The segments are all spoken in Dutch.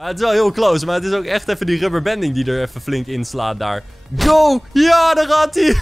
Ah, het is wel heel close, maar het is ook echt even die rubberbanding die er even flink inslaat daar. Go! Ja, daar gaat hij!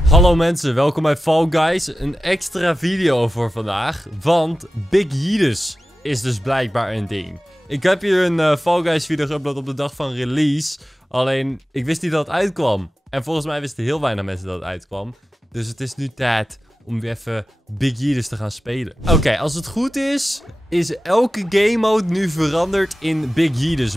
Hallo mensen, welkom bij Fall Guys. Een extra video voor vandaag, want Big Yidus is dus blijkbaar een ding. Ik heb hier een uh, Fall Guys video geüpload op de dag van release. Alleen, ik wist niet dat het uitkwam. En volgens mij wisten heel weinig mensen dat het uitkwam. Dus het is nu tijd om weer even Big Years te gaan spelen. Oké, als het goed is, is elke game mode nu veranderd in Big Years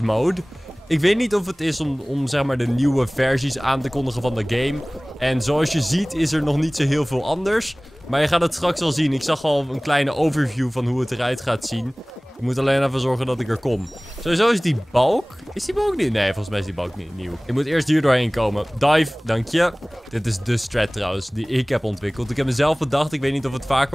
mode. Ik weet niet of het is om, om zeg maar de nieuwe versies aan te kondigen van de game. En zoals je ziet is er nog niet zo heel veel anders. Maar je gaat het straks wel zien. Ik zag al een kleine overview van hoe het eruit gaat zien. Ik moet alleen even zorgen dat ik er kom. Sowieso is die balk... Is die balk niet? Nee, volgens mij is die balk niet nieuw. Ik moet eerst hier doorheen komen. Dive, dank je. Dit is de strat trouwens, die ik heb ontwikkeld. Ik heb mezelf bedacht. Ik weet niet of het vaker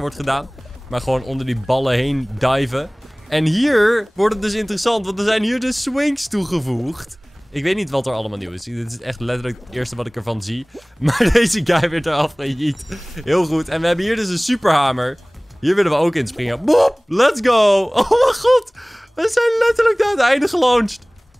wordt gedaan. Maar gewoon onder die ballen heen diven. En hier wordt het dus interessant, want er zijn hier de swings toegevoegd. Ik weet niet wat er allemaal nieuw is. Dit is echt letterlijk het eerste wat ik ervan zie. Maar deze guy werd eraf gejiet. Heel goed. En we hebben hier dus een superhamer. Hier willen we ook inspringen. Boop! Let's go! Oh mijn god! We zijn letterlijk naar het einde gelaunched.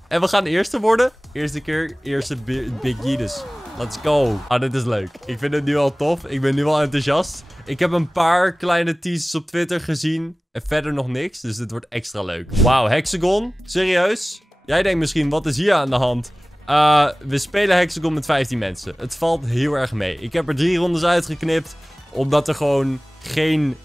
En we gaan de eerste worden. Eerste keer, eerste Big Yeetus. Let's go. Ah, dit is leuk. Ik vind het nu al tof. Ik ben nu al enthousiast. Ik heb een paar kleine teasers op Twitter gezien. En verder nog niks. Dus dit wordt extra leuk. Wauw, Hexagon. Serieus? Jij denkt misschien, wat is hier aan de hand? Uh, we spelen Hexagon met 15 mensen. Het valt heel erg mee. Ik heb er drie rondes uitgeknipt. Omdat er gewoon geen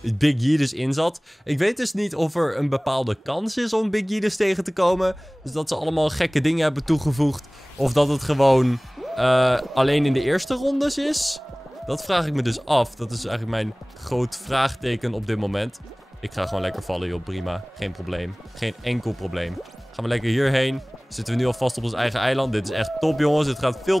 Big Yeedus in zat. Ik weet dus niet of er een bepaalde kans is om Big Yeedus tegen te komen. Dus dat ze allemaal gekke dingen hebben toegevoegd. Of dat het gewoon uh, alleen in de eerste rondes is. Dat vraag ik me dus af. Dat is eigenlijk mijn groot vraagteken op dit moment. Ik ga gewoon lekker vallen, joh. Prima. Geen probleem. Geen enkel probleem. Gaan we lekker hierheen. Zitten we nu al vast op ons eigen eiland. Dit is echt top, jongens. Het gaat veel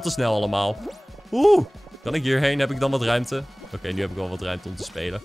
te snel allemaal. Oeh. Kan ik hierheen? Heb ik dan wat ruimte? Oké, nu heb ik wel wat ruimte om te spelen.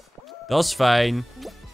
Dat is fijn.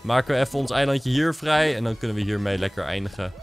Maken we even ons eilandje hier vrij. En dan kunnen we hiermee lekker eindigen.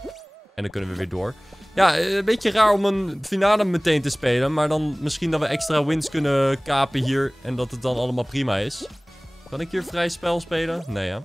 En dan kunnen we weer door. Ja, eh, een beetje raar om een finale meteen te spelen. Maar dan misschien dat we extra wins kunnen kapen hier. En dat het dan allemaal prima is. Kan ik hier vrij spel spelen? Nee, ja.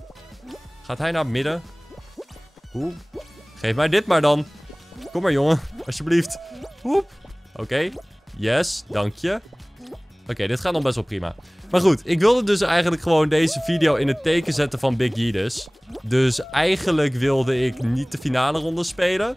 Gaat hij naar midden? Oeh. Geef mij dit maar dan. Kom maar, jongen. Alsjeblieft. Oké. Yes, dank je. Oké, dit gaat nog best wel prima. Maar goed, ik wilde dus eigenlijk gewoon deze video in het teken zetten van Big Yeedus. Dus eigenlijk wilde ik niet de finale ronde spelen.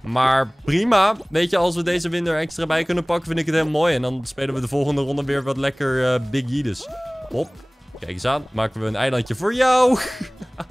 Maar prima. Weet je, als we deze winner extra bij kunnen pakken, vind ik het heel mooi. En dan spelen we de volgende ronde weer wat lekker uh, Big Yeedus. Hop. Kijk eens aan. Maken we een eilandje voor jou.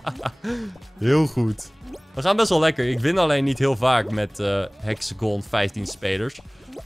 heel goed. We gaan best wel lekker. Ik win alleen niet heel vaak met uh, Hexagon 15 spelers.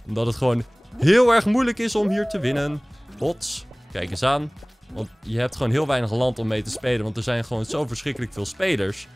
Omdat het gewoon heel erg moeilijk is om hier te winnen. Bots. Kijk eens aan. Want je hebt gewoon heel weinig land om mee te spelen. Want er zijn gewoon zo verschrikkelijk veel spelers.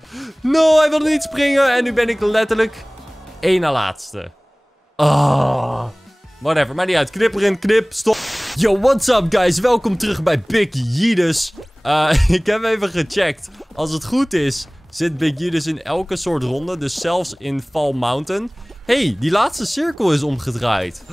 No, hij wilde niet springen. En nu ben ik letterlijk één na laatste. Ah. Whatever, maar niet uit. Knip erin, knip, stop. Yo, what's up guys? Welkom terug bij Big Yeedus. Uh, ik heb even gecheckt. Als het goed is, zit Big Yeedus in elke soort ronde. Dus zelfs in Fall Mountain hey, die laatste cirkel is omgedraaid.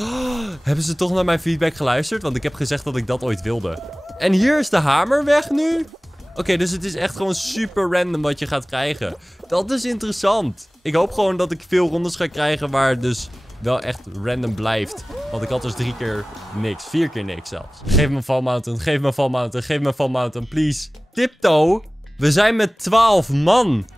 hebben ze toch naar mijn feedback geluisterd? Want ik heb gezegd dat ik dat ooit wilde. En hier is de hamer weg nu? Oké, dus het is echt gewoon super random wat je gaat krijgen. Dat is interessant. Ik hoop gewoon dat ik veel rondes ga krijgen waar het dus wel echt random blijft. Want ik had dus drie keer niks. Vier keer niks zelfs. Geef me een fall mountain. Geef me een fall mountain. Geef me een fall mountain. Please. Tiptoe. We zijn met 12 man.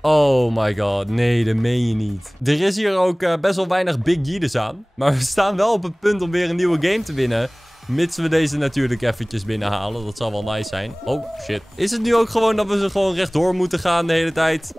Oh my god, nee, dat meen je niet. Er is hier ook uh, best wel weinig Big Yeeders aan. Maar we staan wel op het punt om weer een nieuwe game te winnen. Mits we deze natuurlijk eventjes binnenhalen. Dat zal wel nice zijn. Oh, shit. Is het nu ook gewoon dat we ze gewoon rechtdoor moeten gaan de hele tijd?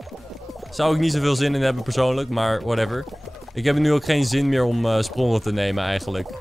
Zou ik niet zoveel zin in hebben persoonlijk, maar whatever. Ik heb nu ook geen zin meer om uh, sprongen te nemen eigenlijk.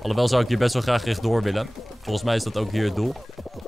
Alhoewel zou ik hier best wel graag rechtdoor willen. Volgens mij is dat ook hier het doel.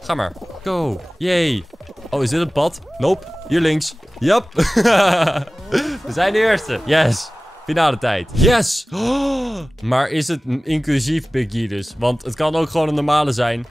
Ga maar. Go. Yay. Oh, is dit een pad? Nope. Hier links. Yep. We zijn de eerste. Yes. Finale tijd. Yes. Maar is het inclusief Big dus? Want het kan ook gewoon een normale zijn.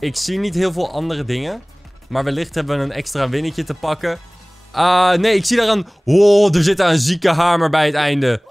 Ik zie niet heel veel andere dingen. Maar wellicht hebben we een extra winnetje te pakken. Ah, nee, ik zie daar een... Oh, er zit daar een zieke hamer bij het einde.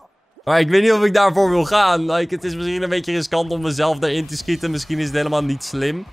Maar ik weet niet of ik daarvoor wil gaan. Like, het is misschien een beetje riskant om mezelf daarin te schieten. Misschien is het helemaal niet slim.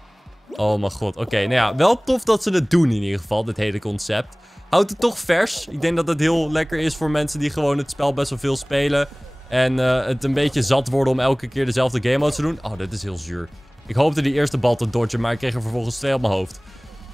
Oh mijn god. Oké, nou ja. Wel tof dat ze het doen in ieder geval. Dit hele concept. houdt het toch vers. Ik denk dat het heel lekker is voor mensen die gewoon het spel best wel veel spelen. En uh, het een beetje zat worden om elke keer dezelfde game mode te doen. Oh, dit is heel zuur. Ik hoopte die eerste bal te dodgen, maar ik kreeg er vervolgens twee op mijn hoofd.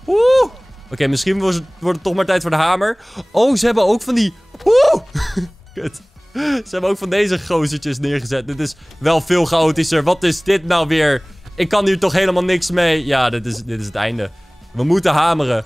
Oeh! Oké, misschien wordt het toch maar tijd voor de hamer. Oh, ze hebben ook van die... Oeh! Kut. Ze hebben ook van deze gozertjes neergezet. Dit is wel veel chaotischer. Wat is dit nou weer? Ik kan hier toch helemaal niks mee. Ja, dit is, dit is het einde. We moeten hameren.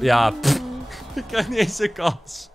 ja, ik krijg niet eens een kans.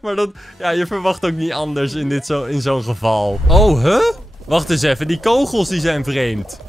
Maar dat, ja, je verwacht ook niet anders in, dit zo, in zo'n geval. Oh, huh? Wacht eens even, die kogels die zijn vreemd.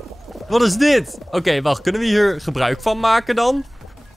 Wat is dit? Oké, wacht, kunnen we hier gebruik van maken dan?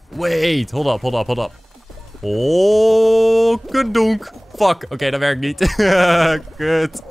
Wait, hold up, hold up, hold up. Oh, kudonk. Fuck, oké, dat werkt niet. Kut.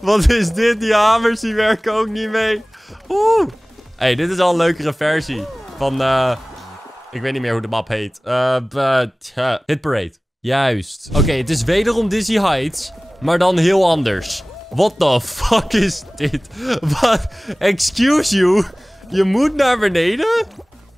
Wat is dit? Die hamers, die werken ook niet mee. Oeh. hey, dit is al een leukere versie van, eh... ik weet niet meer hoe de map heet. Uh, but, uh, Hit Parade. Juist. Oké, het is wederom Dizzy Heights, maar dan heel anders. What the fuck is dit? Wat? Excuse you? Je moet naar beneden?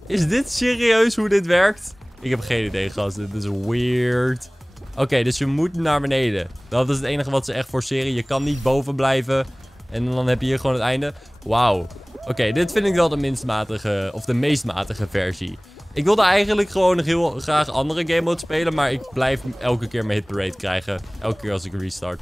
Is dit serieus hoe dit werkt? Ik heb geen idee, gast. Dit is weird. Oké, dus je moet naar beneden. Dat is het enige wat ze echt forceren. Je kan niet boven blijven. En dan heb je hier gewoon het einde. Wauw. Oké, dit vind ik wel de minst matige, of de meest matige versie. Ik wilde eigenlijk gewoon heel graag andere game mode spelen. Maar ik blijf elke keer mijn hit parade krijgen. Elke keer als ik restart.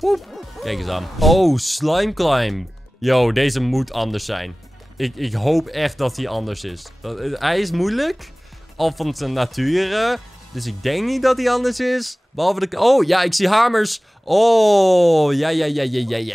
Woep. Kijk eens aan. Oh, slime climb. Yo, deze moet anders zijn. Ik, ik hoop echt dat hij anders is. Dat, hij is moeilijk. Al van zijn nature. Dus ik denk niet dat hij anders is. Behalve de... Oh, ja, ik zie hamers. Oh, ja, ja, ja, ja, ja, ja,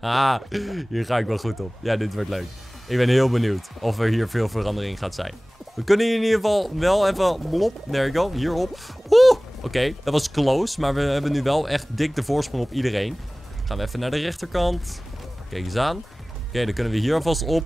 ja. Hier ga ik wel goed op. Ja, dit wordt leuk. Ik ben heel benieuwd of er hier veel verandering gaat zijn. We kunnen hier in ieder geval wel even... Blop, there you go. Hierop. Oeh, oké. dat was close. Maar we hebben nu wel echt dik de voorsprong op iedereen. Gaan we even naar de rechterkant. Kijk eens aan. Oké, dan kunnen we hier alvast op.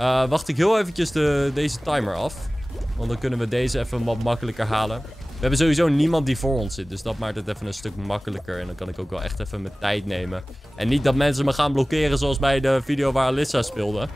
Uh, wacht ik heel eventjes de, deze timer af. Want dan kunnen we deze even wat makkelijker halen. We hebben sowieso niemand die voor ons zit. Dus dat maakt het even een stuk makkelijker. En dan kan ik ook wel echt even mijn tijd nemen. En niet dat mensen me gaan blokkeren zoals bij de video waar Alyssa speelde.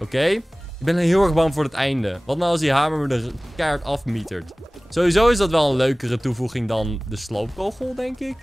Oké. Ik ben heel erg bang voor het einde. Wat nou als die hamer me de kaart afmietert? Sowieso is dat wel een leukere toevoeging dan de sloopkogel, denk ik.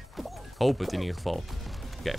Hoop het in ieder geval. Oké. In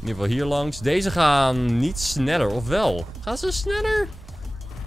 ieder geval hier langs. Deze gaan niet sneller, of wel? Gaan ze sneller?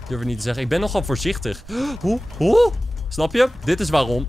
Ik durf het niet te zeggen. Ik ben nogal voorzichtig. Hoe? Hoe? Snap je? Dit is waarom.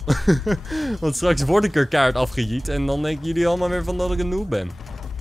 Want straks word ik er kaart afgejiet. En dan denken jullie allemaal weer van dat ik een noob ben.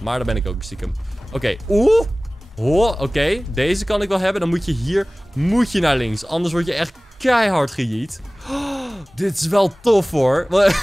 Maar daar ben ik ook stiekem. Oké. Oeh. Oh, oké. Deze kan ik wel hebben. Dan moet je hier moet je naar links. Anders word je echt keihard gejiet. dit is wel tof hoor.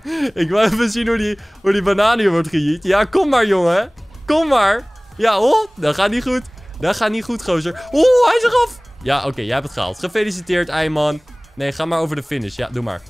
ik wil even zien hoe die, hoe die banaan hier wordt gejiet. Ja, kom maar jongen. Kom maar. Ja, oh. Dat gaat niet goed. Dat gaat niet goed, gozer. Oeh, hij is eraf. Ja, oké. jij hebt het gehaald. Gefeliciteerd, Eyman. Nee, ga maar over de finish. Ja, doe maar.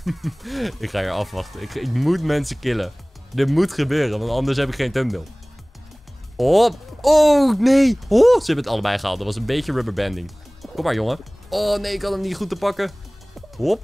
ik ga hier afwachten. Ik, ik moet mensen killen. Dit moet gebeuren, want anders heb ik geen thumbnail. Oh, oh nee. Oh, ze hebben het allebei gehaald. Dat was een beetje rubberbanding. Kom maar, jongen. Oh nee, ik had hem niet goed te pakken. Hop.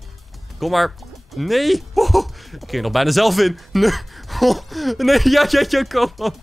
Kom maar. Nee. Oh, ik ging er nog bijna zelf in. Nee. Oh, nee, ja, ja, ja, kom op.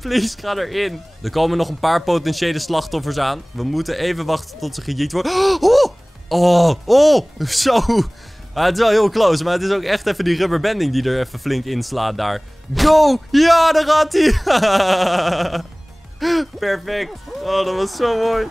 Please, ga erin. Er komen nog een paar potentiële slachtoffers aan. We moeten even wachten tot ze gejiet worden. Oh, oh, oh. Zo. het is wel heel close, maar het is ook echt even die rubberbanding die er even flink inslaat daar. Go! Ja, daar gaat hij! Perfect. Oh, dat was zo mooi.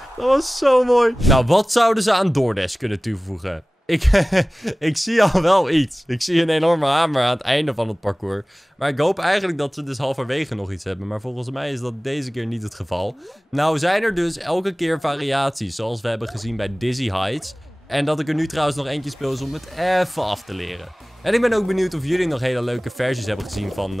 Dat was zo mooi. Nou, wat zouden ze aan DoorDash kunnen toevoegen? Ik, ik zie al wel iets. Ik zie een enorme hamer aan het einde van het parcours. Maar ik hoop eigenlijk dat ze dus halverwege nog iets hebben. Maar volgens mij is dat deze keer niet het geval. Nou zijn er dus elke keer variaties. Zoals we hebben gezien bij Dizzy Heights. En dat ik er nu trouwens nog eentje speel is om het even af te leren. En ik ben ook benieuwd of jullie nog hele leuke versies hebben gezien van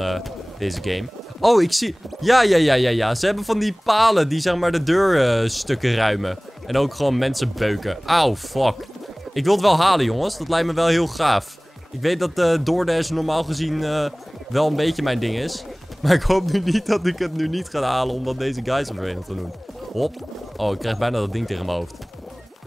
uh, deze game. Oh, ik zie... Ja, ja, ja, ja, ja. Ze hebben van die palen die zeg maar de deurstukken uh, ruimen. En ook gewoon mensen beuken. Auw, fuck. Ik wil het wel halen, jongens. Dat lijkt me wel heel gaaf. Ik weet dat uh, DoorDash normaal gezien uh, wel een beetje mijn ding is. Maar ik hoop nu niet dat ik het nu niet ga halen omdat deze guys er weer te doen. Hop. Oh, ik krijg bijna dat ding tegen mijn hoofd.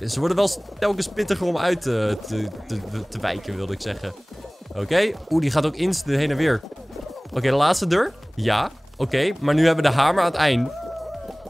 Ze worden wel telkens pittiger om uit te, te, te, te wijken, wilde ik zeggen. Oké. Oeh, die gaat ook instant heen en weer. Oké, de laatste deur. Ja. Oké, maar nu hebben we de hamer aan het eind.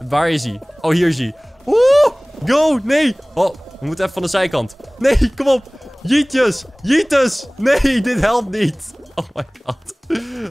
Waar is hij? Oh, hier is hij. Oeh, go. Nee. Oh, we moeten even van de zijkant. Nee, kom op. Jeetjes. Jeetes. Nee, dit helpt niet. Oh my god.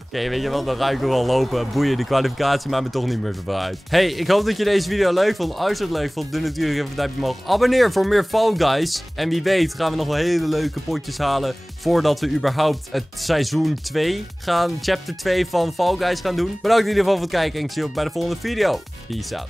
Oké, weet je wat, dan ga ik wel lopen. Boeien, de kwalificatie maakt me toch niet meer uit. Hey, ik hoop dat je deze video leuk vond. Als je het leuk vond, doe natuurlijk even een duimpje omhoog. Abonneer voor meer Fall Guys. En wie weet gaan we nog wel hele leuke potjes halen... voordat we überhaupt het seizoen 2 gaan... chapter 2 van Fall Guys gaan doen. Bedankt in ieder geval voor het kijken en ik zie je op bij de volgende video. Peace out.